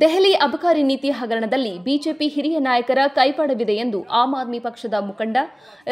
ದೆಹಲಿ ಅಬಕಾರಿ ನೀತಿ ಹಗರಣದಲ್ಲಿ ಬಿಜೆಪಿ ಹಿರಿಯ ನಾಯಕರ ಕೈಪಾಡವಿದೆ ಎಂದು ಆಮ್ ಆದ್ಮಿ ಪಕ್ಷದ ಮುಖಂಡ,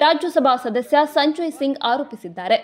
ರಾಜ್ಯಸಭಾ ಸದಸ್ಯ ಸಂಜಯ್ ಸಿಂಗ್ ಆರೋಪಿಸಿದ್ದಾರೆ.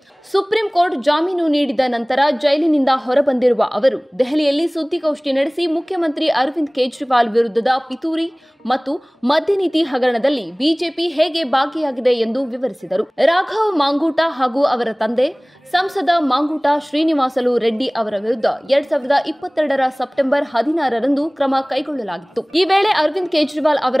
ಸುಪ್ರೀಂ ಕೋರ್ಟ್ ಜಾಮೀನು ನೀಡಿದ ನಂತರ ಜೈಲಿನಿಂದ ಹೊರಬಂದಿರುವ ಅವರು ದೆಹಲಿಯಲ್ಲಿ ಸುದ್ದಿಗೋಷ್ಠಿ ನಡೆಸಿ ಮುಖ್ಯಮಂತ್ರಿ ಅರವಿಂದ್ ಕೇಜ್ರಿವಾಲ್ ವಿರುದ್ಧದ ಪಿತೂರಿ ಮತ್ತು ಮದ್ಯ ನೀತಿ ಹಗರಣದಲ್ಲಿ ಬಿಜೆಪಿ ಹೇಗೆ ಭಾಗಿಯಾಗಿದೆ ಎಂದು ವಿವರಿಸಿದರು. ರಾಘವ್ ಮಾಂಗೂಟ ಹಾಗೂ ಅವರ ತಂದೆ, ಸಂಸದ ಮಾಂಗೂಟ ಶ್ರೀನಿವಾಸಲು ರೆಡ್ಡಿ ಅವರ ವಿರುದ್ಧ ಎರಡ್ ಸಾವಿರದ ಇಪ್ಪತ್ತೆರಡರ ಸೆಪ್ಟೆಂಬರ್ ಹದಿನಾರರಂದು ಕ್ರಮ ಕೈಗೊಳ್ಳಲಾಗಿತ್ತು. ಈ ವೇಳೆ ಅರವಿಂದ್ ಕೇಜ್ರಿವಾಲ್ ಅವರ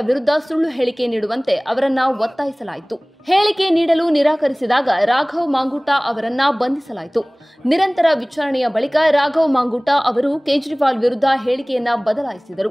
ವಿರುದ್ಧ ಸುಳ್ಳು ಹೇಳಿಕೆ ನೀಡುವಂತೆ ಅವರನ್ನ ಒತ್ತಾಯಿಸಲಾಯಿತು. ಹೇಳಿಕೆ ನೀಡಲು ನಿರಾಕರಿಸಿದಾಗ ರಾಘವ್ ಮಾಂಗುಟಾ ಅವರನ್ನ ಬಂಧಿಸಲಾಯಿತು. ನಿರಂತರ ವಿಚಾರಣೆಯ ಬಳಿಕ ರಾಘವ್ ಮಾಂಗುಟಾ ಅವರು ಕೇಜ್ರಿವಾಲ್ ವಿರುದ್ಧ ಹೇಳಿಕೆಯನ್ನ ಬದಲಾಯಿಸಿದರು.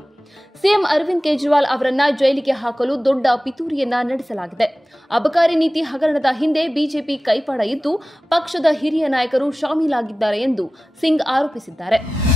ಸಿಎಂ ಅರವಿಂದ್ ಕೇಜ್ರಿವಾಲ್ ಅವರನ್ನ ಜೈಲಿಗೆ ಹಾಕಲು ದೊಡ್ಡ ಪಿತೂರಿಯನ್ನ ನಡೆಸಲಾಗಿದೆ. ಅಬಕಾರಿ ನೀತಿ ಹಗರಣದ ಹಿಂದೆ ಬಿಜೆಪಿ ಕೈಪಾಡ ಇದ್ದು ಪಕ್ಷದ ಹಿರಿಯ ನಾಯಕರು ಶಾಮೀಲಾಗಿದ್ದಾರೆ ಎಂದು ಸಿಂಗ್ ಆರೋಪಿಸಿದ್ದಾರೆ.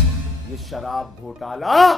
ये शराब घोटाला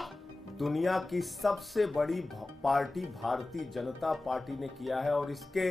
दुनिया की सबसे बड़ी पार्टी, भारतीय जनता पार्टी ने किया है और इसके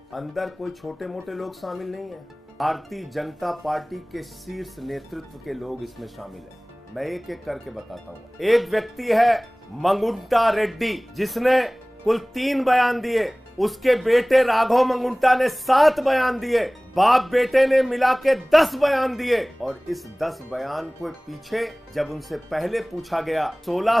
अंदर कोई छोटे मोटे लोग शामिल नहीं है। भारतीय जनता पार्टी के शीर्ष नेतृत्व के लोग इसमें शामिल हैं। मैं एक एक करके बताता हूँ। एक व्यक्ति है मंगुंटा रेड्डी, जिसने कुल तीन बयान दिए। उसके बेटे राघव मंगुंटा ने सात बयान दिए। बाप बेटे ने मिला के दस बयान दिए। और इस दस बयान को पीछे जब उनसे पहले पूछा गया 16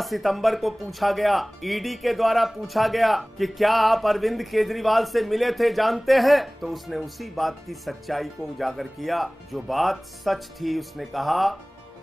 सितंबर को पूछा गया ईडी के द्वारा पूछा गया कि क्या आप अरविंद केजरीवाल से मिले थे, जानते हैं? तो उसने उसी बात की सच्चाई को उजागर किया, जो बात सच थी, उसने कहा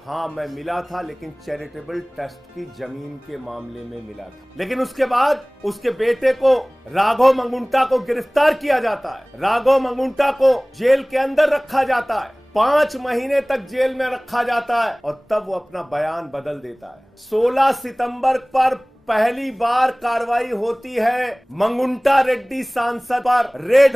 हाँ मैं मिला था, लेकिन चैरिटेबल ट्रस्ट की ज़मीन के मामले में मिला था। लेकिन उसके बाद उसके बेटे को राघव मंगुंटा को गिरफ़्तार किया जाता है। राघव मंगुंटा को जेल के अंदर रखा जाता है। पाँच महीने तक जेल में रखा जाता है और तब वो अपना बयान बदल देता है। 16 सितंबर पर पहली बार कार्रवाई होती है। मंगुंटा रेड्डी सांसद पर रेड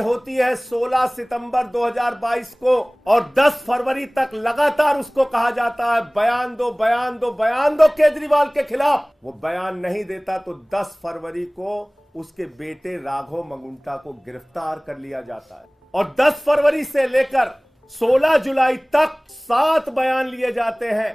होती है 16 सितंबर 2022 को और 10 फरवरी तक लगातार उसको कहा जाता है, बयान दो बयान दो बयान दो केजरीवाल के खिलाफ। वो बयान नहीं देता तो 10 फरवरी को उसके बेटे राघव मंगुंटा को गिरफ़्तार कर लिया जाता है। और 10 फरवरी से लेकर 16 जुलाई तक सात बयान लिए जाते हैं।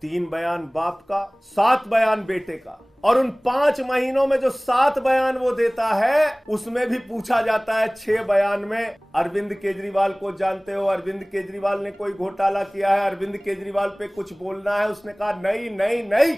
तीन बयान बाप का, सात बयान बेटे का। और उन पाँच महीनों में जो सात बयान वो देता है, उसमें भी पूछा जाता है छह बयान में, अरविंद केजरीवाल को जानते हो? अरविंद केजरीवाल ने कोई घोटाला किया है? अरविंद केजरीवाल पे कुछ बोलना है? उसने कहा, नहीं नहीं नहीं।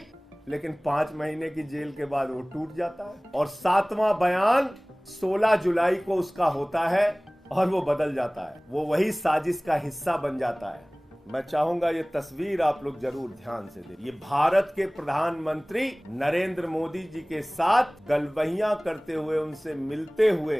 लेकिन पाँच महीने की जेल के बाद वो टूट जाता है और सातवां बयान 16 जुलाई को उसका होता है और वो बदल जाता है। वो वही साजिश का हिस्सा बन जाता है। मैं चाहूँगा ये तस्वीर आप लोग ज़रूर ध्यान से दें। ये भारत के प्रधानमंत्री नरेंद्र मोदी जी के साथ गलबहियाँ करते हुए, उनसे मिलते हुए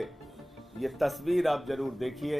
ये तस्वीर आप ज़रूर देखिए।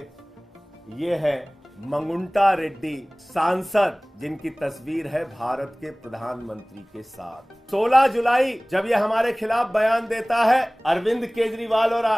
ये है मंगुंटा रेड्डी, सांसद, जिनकी तस्वीर है भारत के प्रधानमंत्री के साथ। 16 जुलाई जब ये हमारे खिलाफ बयान देता है, अरविंद केजरीवाल और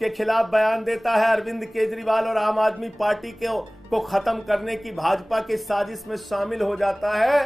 के खिलाफ बयान देता है अरविंद केजरीवाल और आम आदमी पार्टी के को खत्म करने की भाजपा के साजिश में शामिल हो जाता है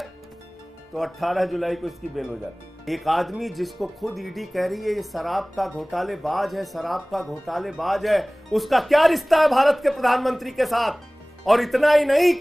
तो 18 जुलाई को इसकी बेल हो जाती है। एक आदमी जिसको खुद ईडी कह रही है, ये शराब का घोटालेबाज है, शराब का घोटालेबाज है। उसका क्या रिश्ता है भारत के प्रधानमंत्री के साथ? और इतना ही नहीं,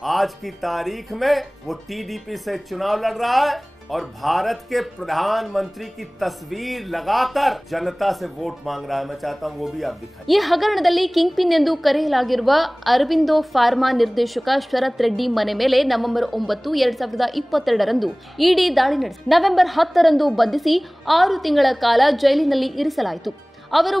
आज की तारीख में वो टीडीपी से चुनाव लड़ रहा है। और भारत के प्रधानमंत्री की तस्वीर लगाकर जनता से वोट मांग रहा है मैं चाहता हूं वो भी आप दिखाइए ಈ ಹಗರಣದಲ್ಲಿ ಕಿಂಗ್ ಪಿನ್ ಎಂದು ಕರೆಯಲಾಗಿರುವ ಅರವಿಂದೋ ಫಾರ್ಮಾ ನಿರ್ದೇಶಕ ಶರತ್ ರೆಡ್ಡಿ ಮನೆ ಮೇಲೆ ನವೆಂಬರ್ ಒಂಬತ್ತು ಎರಡ್ ಸಾವಿರದ ಇಪ್ಪತ್ತೆರಡರಂದು ಇಡಿ ದಾಳಿ ನಡೆಸಿ ನವೆಂಬರ್ ಹತ್ತರಂದು ಬಂಧಿಸಿ ಆರು ತಿಂಗಳ ಕಾಲ ಜೈಲಿನಲ್ಲಿ ಇರಿಸಲಾಯಿತು ಅವರು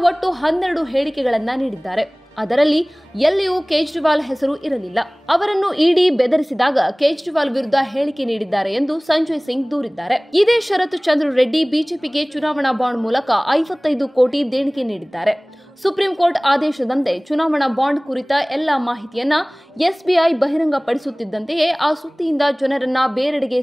ಒಟ್ಟು ಹನ್ನೆರಡು ಹೇಳಿಕೆಗಳನ್ನ ನೀಡಿದ್ದಾರೆ. ಅದರಲ್ಲಿ ಎಲ್ಲಿಯೂ ಕೇಜ್ರಿವಾಲ್ ಹೆಸರು ಇರಲಿಲ್ಲ. ಅವರನ್ನು ಇಡಿ ಬೆದರಿಸಿದಾಗ ಕೇಜ್ರಿವಾಲ್ ವಿರುದ್ಧ ಹೇಳಿಕೆ ನೀಡಿದ್ದಾರೆ ಎಂದು ಸಂಜಯ್ ಸಿಂಗ್ ದೂರಿದ್ದಾರೆ. ಇದೇ ಶರತ್ ಚಂದ್ರ ರೆಡ್ಡಿ ಬಿಜೆಪಿಗೆ ಚುನಾವಣಾ ಬಾಂಡ್ ಮೂಲಕ ಐವತ್ತೈದು ಕೋಟಿ ದೇಣಿಗೆ ನೀಡಿದ್ದಾರೆ. ಸುಪ್ರೀಂ ಕೋರ್ಟ್ ಆದೇಶದಂತೆ ಚುನಾವಣಾ ಬಾಂಡ್ ಕುರಿತ ಎಲ್ಲ ಮಾಹಿತಿಯನ್ನ ಎಸ್ಬಿಐ ಬಹಿರಂಗಪಡಿಸುತ್ತಿದ್ದಂತೆಯೇ ಆ ಸುತ್ತಿಯಿಂದ ಜನರನ್ನ ಬೇರೆಡೆಗೆ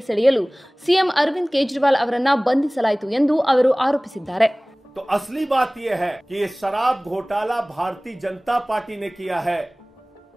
ಸೆಳೆಯಲು ಸಿಎಂ ಅರವಿಂದ್ ಕೇಜ್ರಿವಾಲ್ ಅವರನ್ನ ಬಂಧಿಸಲಾಯಿತು ಎಂದು ಅವರು ಆರೋಪಿಸಿದ್ದಾರೆ. तो असली बात यह है कि ये शराब घोटाला भारतीय जनता पार्टी ने किया है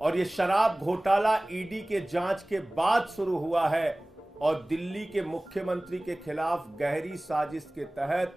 और ये शराब घोटाला ईडी के जाँच के बाद शुरू हुआ है और दिल्ली के मुख्यमंत्री के खिलाफ गहरी साजिश के तहत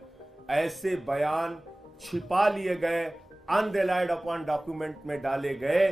ऐसे बयान छिपा लिए गए अनरिलाइड अपॉन डॉक्यूमेंट में डाले गए,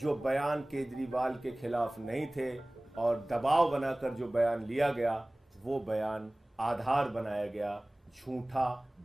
जो बयान केजरीवाल के खिलाफ नहीं थे और दबाव बनाकर जो बयान लिया गया, वो बयान आधार बनाया गया, झूठा